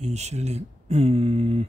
인슐린 음,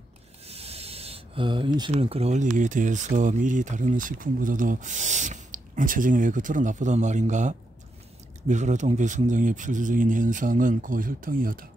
어, 인슐린 끌어올리기에 대해서 미리 다른 식품보다도 체중이 왜 그토록 나쁘단 말인가? 밀가루 동배 성장의 필수적인 현상은 고혈당이었다.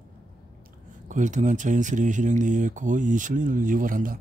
고혈당은 자연스레 혈액 내에 고인슐린을 유발한다.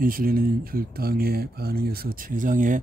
인슐린은 혈당에 반응해서 췌장에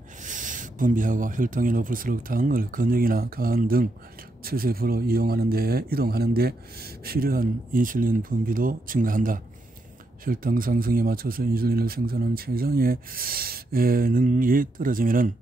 분비하고 혈당이 높을수록 당을 근육이나 간 등 체세포로 이용하는 데 이동하는 데 필요한 인슐린 분비도 증가한다. 혈당 상승에 맞춰서 인슐린을 생산하는 췌장의 능이 떨어지면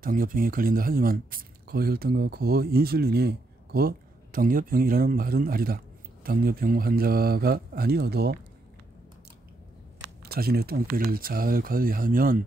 당뇨병에 걸린다 하지만 고혈당과 고인슐린이 고당뇨병이라는 말은 아니다. 당뇨병 환자가 아니어도 자신의 똥배를 잘 관리하면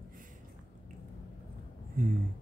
음,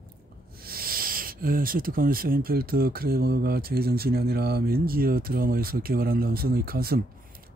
시트콤 세인펠트 크레머가 제 정신이 아니라 맨지어 드라마에서 개발한 남성의 가슴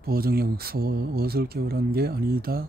보정형 속옷을 개발한 게 아니다.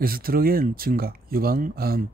에스트로겐 증가, 유방, 암,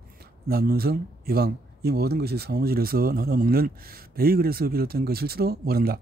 남성, 유방 이 모든 것이 사무실에서 나눠 먹는 베이글에서 비롯된 것일지도 모른다.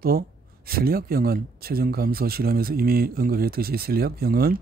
또 셀리악병은 체중 감소 실험에서 이미 언급했듯이 셀리악병은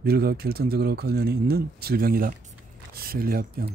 밀과 결정적으로 관련이 있는 질병이다. 셀리악병.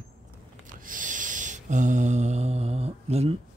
어,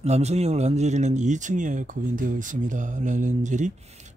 남성형 란제리는 2층에 고인되어 있습니다. 란제리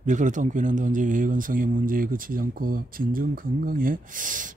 밀가루 똥괴는 단지 외관성의 문제에 그치지 않고 진정 건강의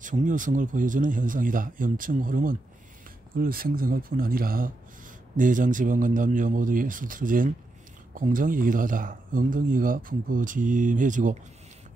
중요성을 보여주는 현상이다. 염증 호르몬을 생성할 뿐 아니라 내장 지방은 남녀 모두의 에스트로겐 공장이기도 하다. 엉덩이가 풍부짐해지고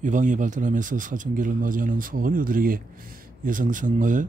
유방이 발달하면서 사춘기를 맞이하는 소녀들에게 여성성을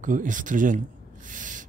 그 에스트로겐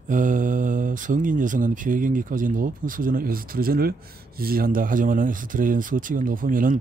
어, 성인 여성은 피해 경기까지 높은 수준의 에스트로겐을 유지한다. 하지만 에스트로겐 수치가 높으면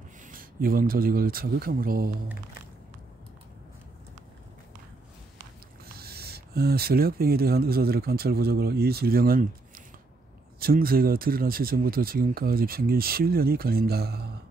유방 조직을 자극하므로 어, 셀리악병에 대한 의사들의 관찰 부족으로 이 질병은 증세가 드러난 시점부터 지금까지 평균 10년이 걸린다.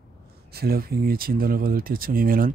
셀리악병의 진단을 받을 때쯤이면은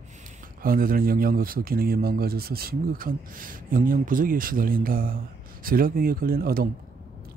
환자들은 영양급소 기능이 망가져서 심각한 영양 부족에 시달린다. 셀리악병에 걸린 아동,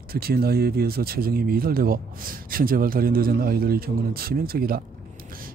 특히 나이에 비해서 체중이 미달되고 신체 발달이 늦은 아이들의 경우는 치명적이다.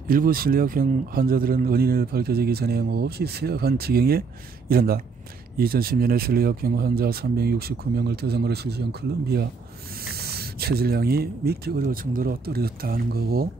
일부 실리악병 환자들은 원인을 밝혀지기 전에 몹시 쇠약한 지경에 이른다. 2010년에 실리악병 환자 369명을 대상으로 실시한 콜롬비아 체질량이 믿기 어려울 정도로 떨어졌다는 거고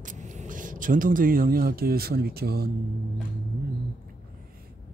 전통적인 영양학계의 선입견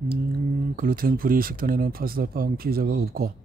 음, 글루텐 free 식단에는 파스타, 빵, 피자가 없고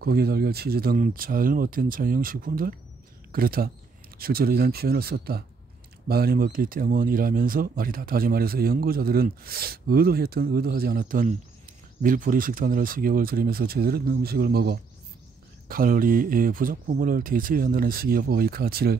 고기, 달걀, 치즈 등 잘못된 자연식품들 그렇다. 실제로 이런 표현을 썼다. 많이 먹기 때문이라면서 말이다. 다시 말해서 연구자들은 의도했던 의도하지 않았던 밀프리 식단으로 식욕을 줄이면서 제대로 된 음식을 먹어 칼로리의 부족 부분을 대체해야 한다는 식이요법의 가치를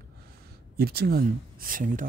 입증한 셈이다.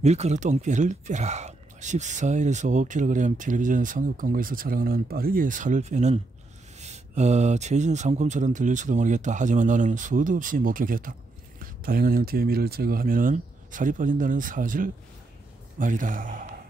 밀가루 똥배를 빼라. 14일에서 5kg 텔레비전 상업 광고에서 자랑하는 빠르게 살을 빼는 어, 최신 상품처럼 들릴지도 모르겠다. 하지만 나는 수도 없이 목격했다. 다양한 형태의 밀을 제거하면 살이 빠진다는 사실 말이다.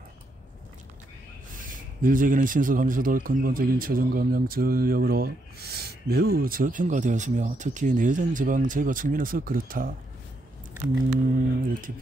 밀 제거는 신속하면서도 근본적인 체중 감량 전략으로 매우 저평가되었으며 특히 내장 지방 제거 측면에서 그렇다. 음, 이렇게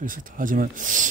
비슷 하지만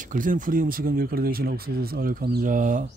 글루텐 free 음식은 밀가루 대신 옥수수, 쌀, 감자,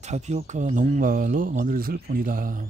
타피오카, 녹말로 만들어졌을 뿐이다.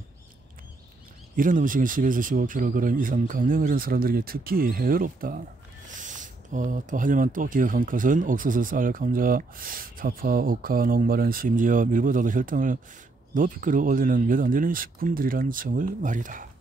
이런 음식은 10에서 15kg 이상 감량을 한 사람들에게 특히 해롭다. 어, 또 하지만 또 기억한 것은 옥수수, 쌀, 감자, 사파, 오카, 녹말은 심지어 밀보다도 혈당을 높이 끌어올리는 몇 안 되는 식품들이라는 점을 말이다.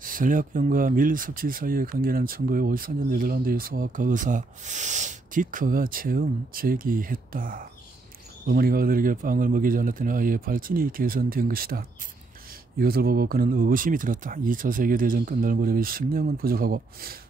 셀약병과 밀 섭취 사이의 관계는 1954년 네덜란드의 소아과 의사 디커가 체험 제기했다. 어머니가 아들에게 빵을 먹이지 않았더니 아이의 발진이 개선된 것이다. 이것을 보고 그는 의구심이 들었다. 2차 세계대전 끝날 무렵에 식량은 부족하고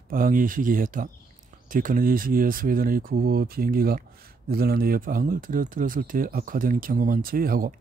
빵이 희귀했다. 디커는 이 시기에 스웨덴의 구호 비행기가 네덜란드에 빵을 떨어뜨렸을 때 악화된 경험만 제외하고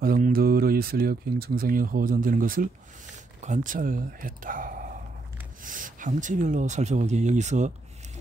아동들의 셀리악병 증상이 호전되는 것을 관찰했다. 항체별로 살펴보기 여기서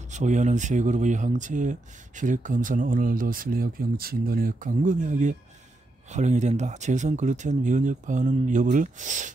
소개하는 세 그룹의 항체 혈액 검사는 오늘도 실내역병 진단에 강금하게 활용이 된다. 재선 글루텐 면역 반응 여부를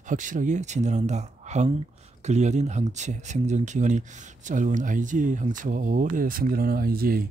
확실하게 진단한다. 항 글리아딘 항체 생존 기간이 짧은 IgA 항체와 오래 생존하는 IgA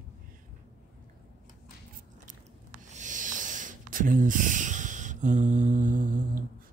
트랜스 어,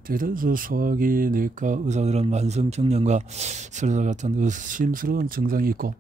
대다수 소화기 내과 의사들은 만성 경련과 설사 같은 의심스러운 증상이 있고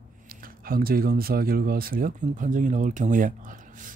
항체 검사 결과 셀리악병 판정이 나올 경우에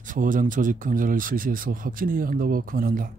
소장 조직 검사를 실시해서 확진해야 한다고 권한다.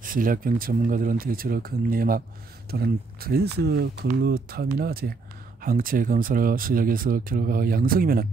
셀리악병 전문가들은 대체로 근내막 또는 트랜스 글루타미나제 항체 검사를 시작해서 결과가 양성이면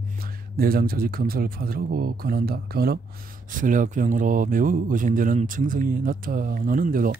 내장 조직 검사를 받으라고 권한다. 그러나 셀리악병으로 매우 의심되는 증상이 나타나는데도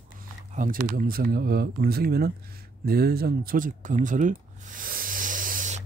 항체 검사가 어, 음성이면 내장 조직 검사를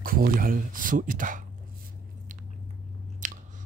고려할 수 있다.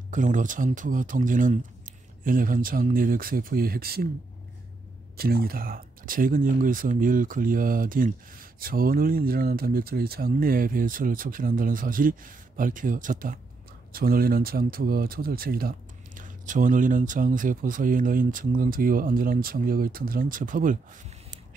그러므로 장투가 통제는 연약한 장내벽 세포의 핵심 기능이다. 최근 연구에서 밀클리아딘, 저널린이라는 단백질의 장내 배출을 촉진한다는 사실이 밝혀졌다. 저널린은 장투가 조절체이다. 저널린은 장세포 사이에 놓인 정상적이고 안전한 장벽의 튼튼한 접합을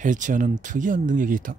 해체하는 특이한 능력이 있다.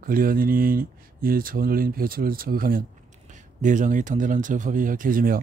클리아딘이 이 저널린 배출을 자극하면 내장의 단단한 접합이 약해지며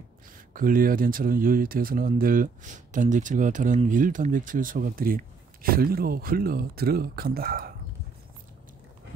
글리아딘처럼 유입돼서는 안 될 단백질과 다른 밀단백질 조각들이 혈류로 흘러 들어간다.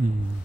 음.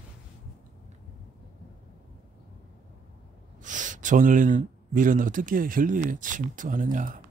저널린 밀은 어떻게 혈류에 침투하느냐?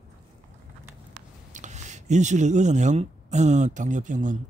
인슐린 의존형 어, 당뇨병은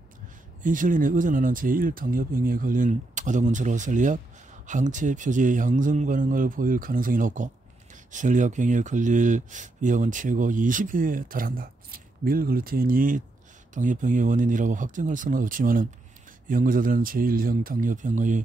인슐린에 의존하는 제1당뇨병에 걸린 아동은 주로 셀리악 항체 표지의 양성 반응을 보일 가능성이 높고 셀리악병에 걸릴 위험은 최고 20회에 달한다. 밀글루텐이 당뇨병의 원인이라고 확정할 수는 없지만 연구자들은 제1형 당뇨병의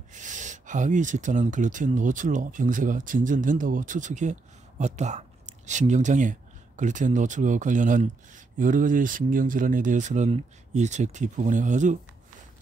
하위 집단은 글루텐 노출로 병세가 진전된다고 추측해 왔다. 신경장애, 글루텐 노출과 관련한 여러 가지 신경 질환에 대해서는 이 책 뒷부분에 아주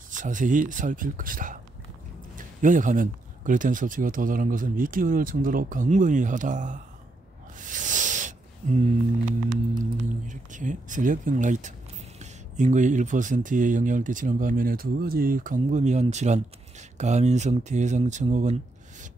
자세히 살필 것이다. 요약하면 글루텐 섭취가 도달한 것은 믿기 어려울 정도로 광범위하다. 음, 이렇게 셀리악병 lite 인구의 1%에 영향을 끼치는 반면에 두 가지 광범위한 질환 과민성 대장 증후군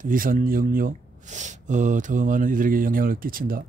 위산 역류 어, 더 많은 이들에게 영향을 끼친다.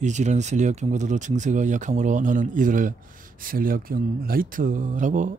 이 질환 셀리악병보다도 증세가 약하므로 나는 이들을 셀리악병 라이트라고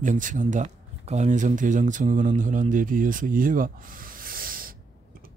명칭한다. 가민성 대장 증후군은 흔한 데 비해서 이해가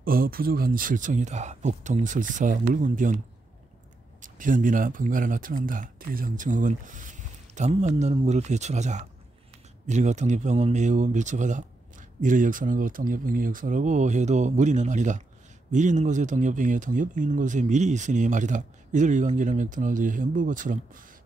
어, 부족한 실정이다. 복통, 설사, 묽은 변, 비나 번갈아 나타난다. 대장 증후군 담만 나는 물을 배출하자. 밀과 당뇨병은 매우 밀접하다. 밀의 역사는 그 당뇨병의 역사라고 해도 무리는 아니다. 밀이 있는 곳에 당뇨병에 당뇨병 있는 곳에 밀이 있으니 말이다. 이들 관계는 맥도날드의 햄버거처럼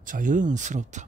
자연스럽다.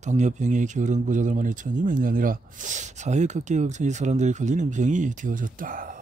당뇨병의 게으른 부자들만의 전임이 아니라 사회 각계각층의 사람들이 걸리는 병이 되어졌다.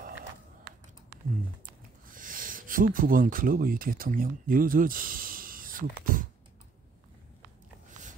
음. 수프본 클럽의 대통령 뉴저지 수프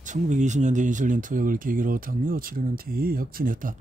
1920년대 인슐린 투약을 계기로 당뇨 치료는 대약진했다.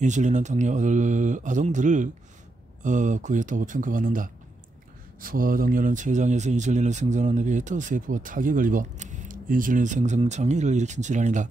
인슐린은 당뇨 아들, 아동들을 어, 구했다고 평가받는다. 소아당뇨는 췌장에서 인슐린을 생산하는 베타세포가 타격을 입어 인슐린 생성 장애를 일으킨 질환이다.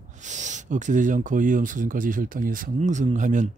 억제되지 않고 위험 수준까지 혈당이 상승하면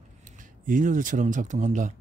이뇨제처럼 작동한다.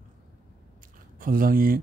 포도당이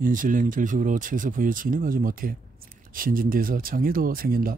인슐린 결핍으로 체세포에 진입하지 못해 신진대사 장애도 생긴다.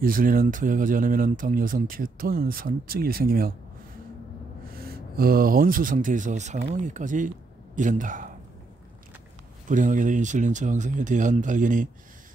인슐린은 투약하지 않으면 당뇨성 케톤 산증이 생기며 어, 온수 상태에서 사망에까지 이른다. 불행하게도 인슐린 저항성에 대한 발견이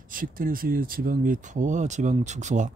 식단에서의 지방 및 포화 지방 축소와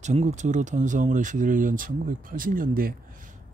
전국적으로 탄수화물의 시대를 연 1980년대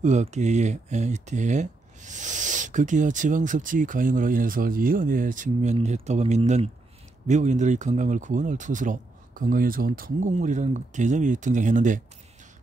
의학계에 이때 극기야 지방 섭취 가형으로 인해서 위험에 직면했다고 믿는 미국인들의 건강을 구원할 투수로 건강에 좋은 통곡물이라는 개념이 등장했는데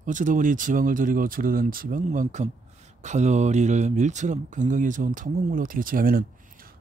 어쩌다 보니 지방을 줄이고 줄어든 지방만큼 칼로리를 밀처럼 건강에 좋은 통곡물로 대체하면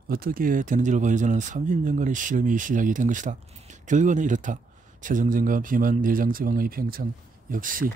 어떻게 되는지를 보여주는 30년간의 실험이 시작이 된 것이다. 결과는 이렇다. 체중증가 비만, 내장 지방의 평창 역시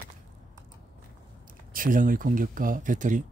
췌장의 공격과 배터리,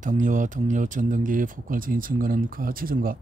당뇨와 당뇨전 등계의 폭발적인 증가는 과체중과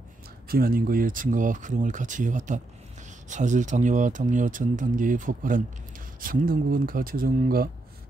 비만 인구의 증가와 흐름을 같이 해왔다. 사실 당뇨와 당뇨 전 단계의 폭발은 상등국은 가체중과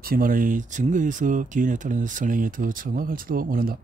비만의 증가에서 기인에 따른 설명이 더 정확할지도 모른다.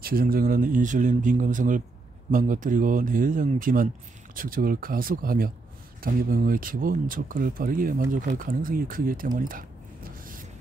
최종적으로는 인슐린 민감성을 망가뜨리고 내장 비만 축적을 가속하며 당뇨병의 기본 조건을 빠르게 만족할 가능성이 크기 때문이다.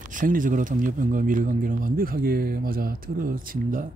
생리적으로 당뇨병과 미래관계는 완벽하게 맞아 떨어진다.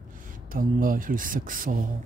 당마 혈색소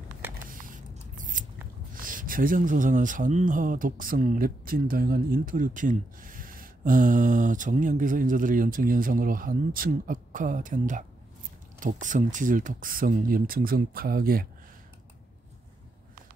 췌장소상은 산화 독성 렙틴 다양한 인터류킨 어, 정량계서 인자들의 염증 현상으로 한층 악화된다. 독성, 지질 독성, 염증성 파괴,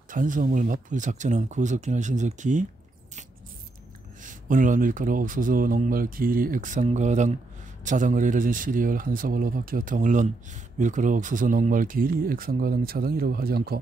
탄수화물 맞불 작전은 구석기나 신석기, 오늘 날 밀가루, 옥수수, 녹말, 기리, 액상가당, 자당으로 이뤄진 시리얼 한 사발로 바뀌었다. 물론 밀가루, 옥수수, 녹말, 귀리, 액상가당, 자당이라고 하지 않고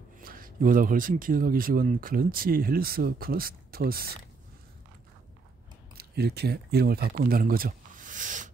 이보다 훨씬 기억하기 쉬운 crunch, health, clusters 이렇게 이름을 바꾼다는 거죠.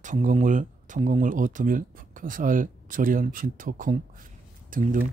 통곡물, 통곡물, 오트밀, 쌀, 조리한 핀토콩 등등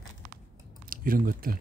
이런 것들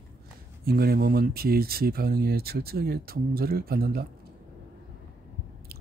인간의 몸은 pH 반응에 철저하게 통제를 받는다.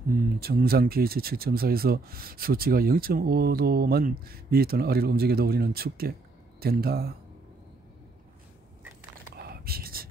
음, 정상 pH 7.4에서 수치가 0.5도만 위 또는 아래로 움직여도 우리는 죽게 된다. 아, pH.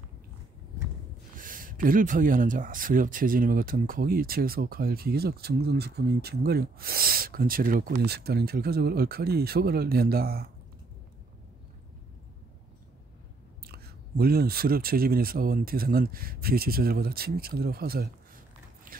뼈를 파괴하는 자, 수렵, 체진임과 같은 고기, 채소, 과일, 비교적 정성식품인 견과류, 근처리로 꾸린 식단은 결과적으로 얼칼리 효과를 낸다. 물론 수렵 채집인이 싸운 대상은 pH 조절보다 침입자들의 화살,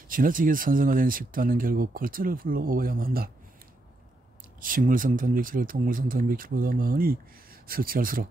지나치게 산성화된 식단은 결국 골절을 불러오고야만 한다. 식물성 단백질을 동물성 단백질보다 많이 섭취할수록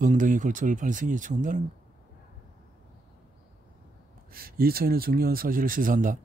엉덩이 골절 발생이 좋다는 이 차이는 중요한 사실을 시사한다.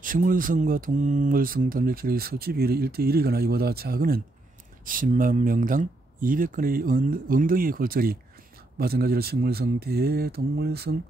식물성과 동물성 단백질의 섭취 비율이 1대1이거나 이보다 작으면 10만 명당 200건의 엉덩이 골절이 마찬가지로 식물성 대 동물성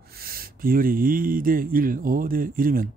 비율이 2대1, 5대1이면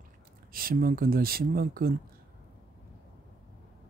10만 건당 10만 건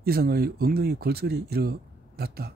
이상의 엉덩이 골절이 일어났다.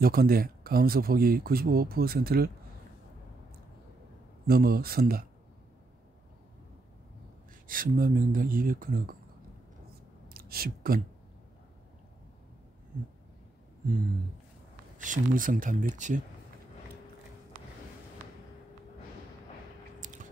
요컨대 감소 폭이 95%를 넘어선다. 10만 명당 200건의 10건. 음, 식물성 단백질.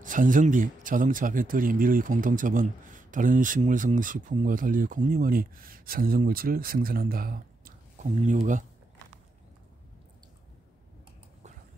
산성비, 자동차, 배터리, 밀의 공통점은 다른 식물성 식품과 달리 공유만이 산성물질을 생산한다. 공유가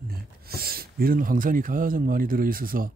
네. 밀은 황산이 가장 많이 들어있어서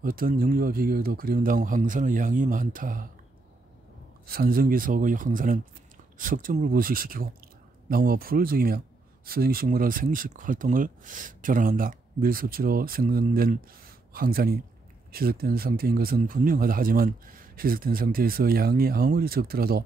어떤 영유와 비교해도 그림당 황산의 양이 많다. 산성비 속의 황산은 석점을 부식시키고 나무와 풀을 죽이며 수생식물의 생식 활동을 결혼한다. 밀섭지로 생성된 황산이 희석된 상태인 것은 분명하다 하지만 희석된 상태에서 양이 아무리 적더라도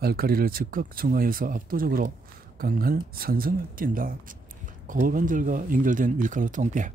알카리를 즉각 중화해서 압도적으로 강한 산성을 띈다. 고관절과 연결된 밀가루 똥배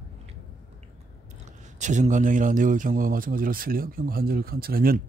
체중간염이나 뇌의 경우와 마찬가지로 셀리악병 환자를 관찰하면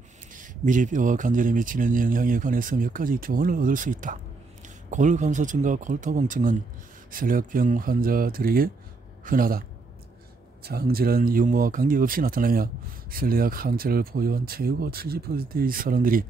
미리 뼈와 관절에 미치는 영향에 관해서 몇 가지 교훈을 얻을 수 있다. 골감소증과 골토공증은 셀리악병 환자들에게 흔하다. 장질환 유무와 관계없이 나타나며 셀리악 항체를 보유한 최고 70%의 사람들이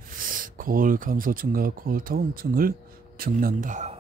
골감소증과 골토공증을 겪는다.